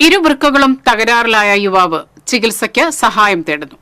ഇരുവൃക്കകളും തകരാറിലായ യുവാവ് ചികിത്സയ്ക്ക് സഹായം തേടുന്നു.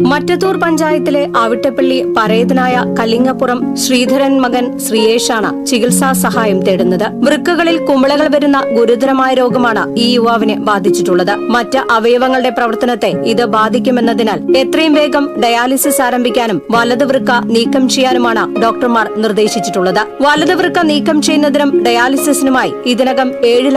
മറ്റത്തൂർ പഞ്ചായത്തിലെ ആവിട്ടപ്പള്ളി പരേതനായ കല്ലിങ്ങപ്പുറം ശ്രീധരൻ മകൻ ശ്രീയേഷാണ് ചികിത്സാ സഹായം തേടുന്നത്. വൃക്കകളിൽ കുമിളകൾ വരുന്ന ഗുരുതരമായ രോഗമാണ് ഈ യുവാവിനെ ബാധിച്ചിട്ടുള്ളത്. മറ്റ് അവയവങ്ങളുടെ പ്രവർത്തനത്തെ ഇത് ബാധിക്കുമെന്നതിനാൽ എത്രയും വേഗം ഡയാലിസിസ് ആരംഭിക്കാനും വലത് വൃക്ക നീക്കം ചെയ്യാനുമാണ് ഡോക്ടർമാർ നിർദ്ദേശിച്ചിട്ടുള്ളത്. വലത് വൃക്ക നീക്കം ചെയ്യുന്നതിനും ഡയാലിസിസിനുമായി ഇതിനകം ഏഴ്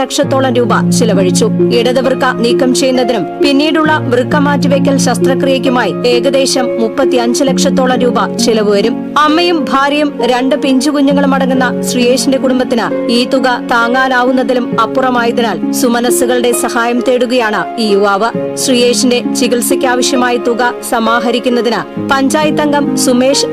ലക്ഷത്തോളം രൂപ ചിലവഴിച്ചു. ഇടത് വൃക്ക നീക്കം ചെയ്യുന്നതിനും പിന്നീടുള്ള വൃക്ക മാറ്റിവെക്കൽ ശസ്ത്രക്രിയയ്ക്കുമായി ഏകദേശം മുപ്പത്തി അഞ്ച് ലക്ഷത്തോളം രൂപ ചെലവ് വരും. അമ്മയും ഭാര്യയും രണ്ട് പിഞ്ചുകുഞ്ഞുങ്ങളും അടങ്ങുന്ന ശ്രീയേഷിന്റെ കുടുംബത്തിന് ഈ തുക താങ്ങാനാവുന്നതിലും അപ്പുറമായതിനാൽ സുമനസ്സുകളുടെ സഹായം തേടുകയാണ് ഈ യുവാവ്. ശ്രീയേഷിന്റെ ചികിത്സയ്ക്കാവശ്യമായ തുക സമാഹരിക്കുന്നതിന് പഞ്ചായത്തംഗം സുമേഷ്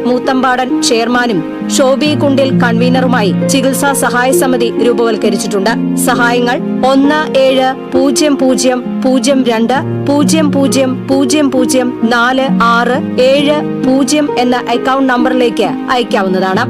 മൂത്തമ്പാടൻ ചെയർമാനും ഷോബി കുണ്ടിൽ കൺവീനറുമായി ചികിത്സാ സഹായ സമിതി രൂപവൽക്കരിച്ചിട്ടുണ്ട്. സഹായങ്ങൾ ഒന്ന് ഏഴ് പൂജ്യം പൂജ്യം പൂജ്യം രണ്ട് പൂജ്യം പൂജ്യം പൂജ്യം പൂജ്യം നാല് ആറ് ഏഴ് പൂജ്യം എന്ന അക്കൗണ്ട് നമ്പറിലേക്ക് അയക്കാവുന്നതാണ്.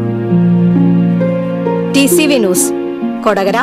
T C V news Kodakara.